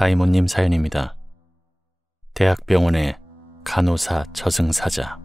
다이모님 사연입니다. 대학병원의 간호사 저승사자.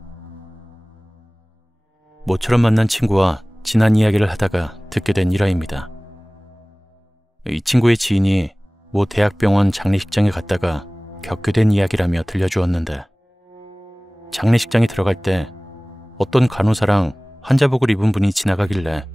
모처럼 만난 친구와 지난 이야기를 하다가 듣게 된 일화입니다. 이 친구의 지인이 모 대학병원 장례식장에 갔다가 겪게 된 이야기라며 들려주었는데 장례식장에 들어갈 때 어떤 간호사랑 환자복을 입은 분이 지나가길래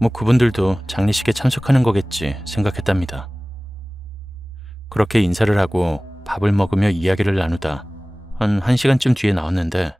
뭐 그분들도 장례식에 참석하는 거겠지 생각했답니다. 그렇게 인사를 하고 밥을 먹으며 이야기를 나누다 한 1시간쯤 뒤에 나왔는데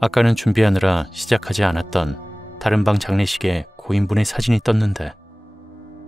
아까는 준비하느라 시작하지 않았던 다른 방 장례식에 고인분의 사진이 떴는데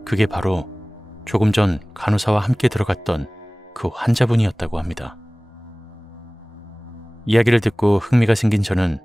그게 바로 조금 전 간호사와 함께 들어갔던 그 환자분이었다고 합니다. 이야기를 듣고 흥미가 생긴 저는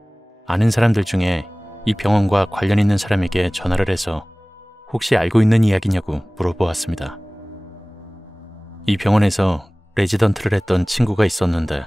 아는 사람들 중에 이 병원과 관련 있는 사람에게 전화를 해서 혹시 알고 있는 이야기냐고 물어보았습니다. 이 병원에서 레지던트를 했던 친구가 있었는데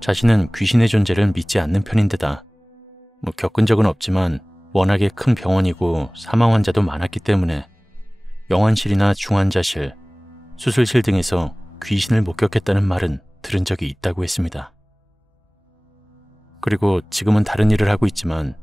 자신은 귀신의 존재를 믿지 않는 편인데다 뭐 겪은 적은 없지만 워낙에 큰 병원이고 사망 환자도 많았기 때문에 영안실이나 중환자실, 수술실 등에서 귀신을 목격했다는 말은 들은 적이 있다고 했습니다. 그리고 지금은 다른 일을 하고 있지만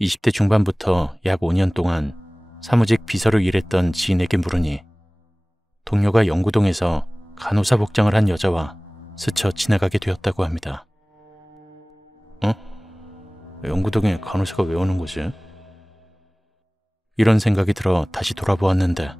20대 중반부터 약 5년 동안 사무직 비서로 일했던 지인에게 물으니 동료가 영구동에서 간호사 복장을 한 여자와 스쳐 지나가게 되었다고 합니다. 어? 영구동에 간호사가 왜 오는 거지? 이런 생각이 들어 다시 돌아보았는데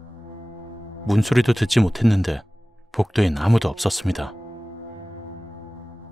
문소리도 듣지 못했는데 복도엔 아무도 없었습니다.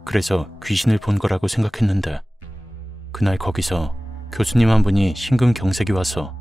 그래서 귀신을 본 거라고 생각했는데 그날 거기서 교수님 한 분이 심근경색이 와서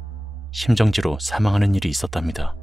심정지로 사망하는 일이 있었답니다.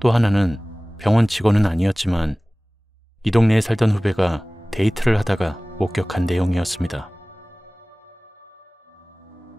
또 하나는 병원 직원은 아니었지만 이 동네에 살던 후배가 데이트를 하다가 목격한 내용이었습니다.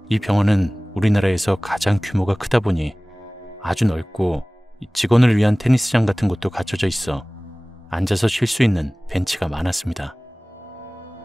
이 병원은 우리나라에서 가장 규모가 크다 보니 아주 넓고 직원을 위한 테니스장 같은 곳도 갖춰져 있어 앉아서 쉴 수 있는 벤치가 많았습니다.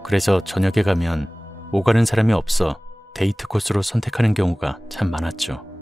그래서 저녁에 가면 오가는 사람이 없어 데이트 코스로 선택하는 경우가 참 많았죠.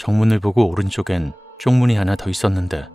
정문을 보고 오른쪽엔 쪽문이 하나 더 있었는데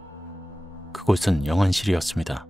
그곳은 영안실이었습니다.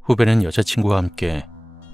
후배는 여자친구와 함께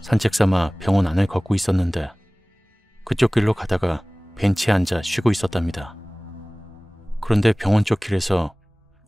산책 삼아 병원 안을 걷고 있었는데 그쪽 길로 가다가 벤치에 앉아 쉬고 있었답니다. 그런데 병원 쪽 길에서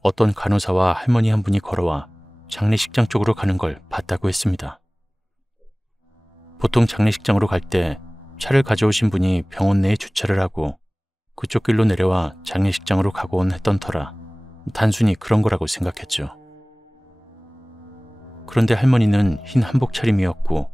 어떤 간호사와 할머니 한 분이 걸어와 장례식장 쪽으로 가는 걸 봤다고 했습니다. 보통 장례식장으로 갈 때 차를 가져오신 분이 병원 내에 주차를 하고 그쪽 길로 내려와 장례식장으로 가곤 했던 터라 단순히 그런 거라고 생각했죠. 그런데 할머니는 흰 한복 차림이었고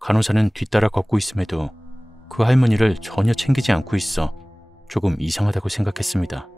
간호사는 뒤따라 걷고 있음에도 그 할머니를 전혀 챙기지 않고 있어 조금 이상하다고 생각했습니다.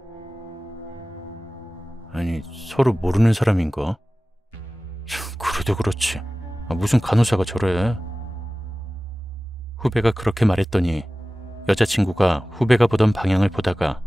아니, 서로 모르는 사람인가? 그래도 그렇지. 아, 무슨 간호사가 저래? 후배가 그렇게 말했더니 여자친구가 후배가 보던 방향을 보다가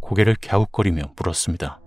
고개를 갸웃거리며 물었습니다.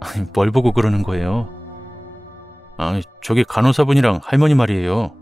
아니, 뭘 보고 그러는 거예요? 아, 저기 간호사분이랑 할머니 말이에요.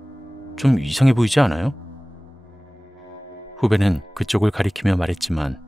좀 이상해 보이지 않아요? 후배는 그쪽을 가리키며 말했지만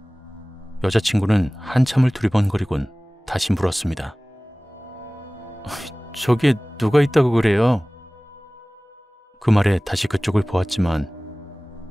여자친구는 한참을 두리번거리곤 다시 물었습니다. 저기에 누가 있다고 그래요? 그 말에 다시 그쪽을 보았지만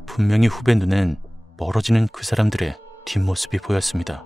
분명히 후배 눈엔 멀어지는 그 사람들의 뒷모습이 보였습니다.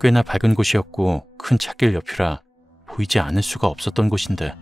꽤나 밝은 곳이었고 큰 찻길 옆이라 보이지 않을 수가 없었던 곳인데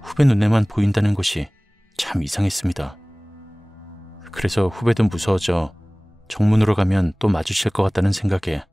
후배 눈에만 보인다는 것이 참 이상했습니다. 그래서 후배도 무서워져 정문으로 가면 또 마주칠 것 같다는 생각에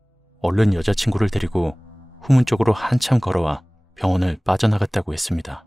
얼른 여자친구를 데리고 후문 쪽으로 한참 걸어와 병원을 빠져나갔다고 했습니다.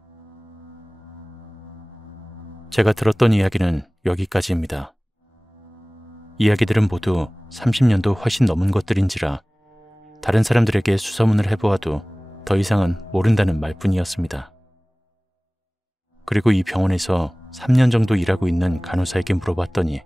제가 들었던 이야기는 여기까지입니다. 이야기들은 모두 30년도 훨씬 넘은 것들인지라 다른 사람들에게 수소문을 해보아도 더 이상은 모른다는 말뿐이었습니다. 그리고 이 병원에서 3년 정도 일하고 있는 간호사에게 물어봤더니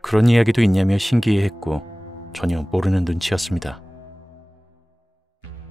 그런 이야기도 있냐며 신기해했고 전혀 모르는 눈치였습니다.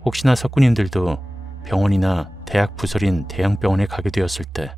혹시나 석군님들도 병원이나 대학 부설인 대형병원에 가게 되었을 때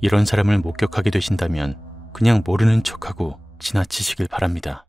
이런 사람을 목격하게 되신다면 그냥 모르는 척하고 지나치시길 바랍니다.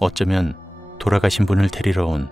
어쩌면 돌아가신 분을 데리러 온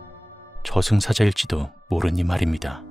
저승사자일지도 모르니 말입니다.